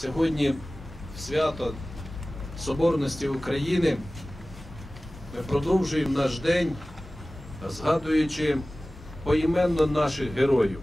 Сьогодні свято Соборності України ми продовжуємо наш день, згадуючи поіменно наших героїв.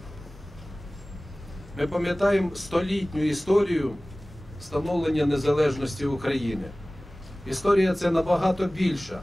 Ми пам'ятаємо столітню історію становлення незалежності України. Історія це набагато більша.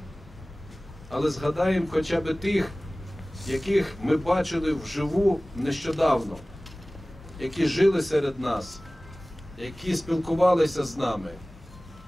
Але згадаємо хоча б тих, яких ми бачили вживу нещодавно, які жили серед нас, які спілкувалися з нами.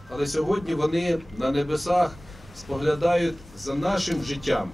Але сьогодні вони на небесах споглядають за нашим життям,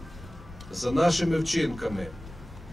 за нашими вчинками,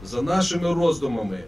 за нашими роздумами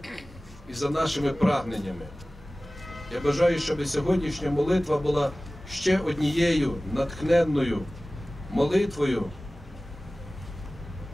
і за нашими прагненнями. Я бажаю, щоб сьогоднішня молитва була ще однією натхненною молитвою,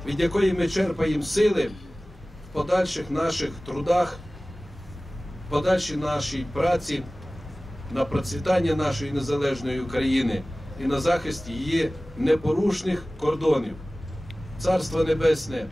від якої ми черпаємо сили в подальших наших трудах, в подальшій нашій праці на процвітання нашої незалежної України і на захист її непорушних кордонів. Царство Небесне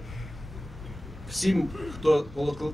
всім, хто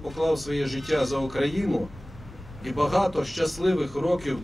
поклав своє життя за Україну, і багато щасливих років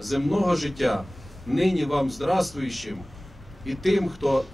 земного життя нині вам здравствуючим і тим, хто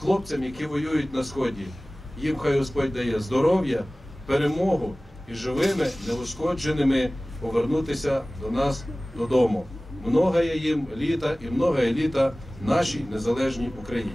хлопцям, які воюють на сході. Їм хай Господь дає здоров'я, перемогу і живими, неушкодженими повернутися до нас додому. Многоє їм літа і многоє літа нашій незалежній Україні.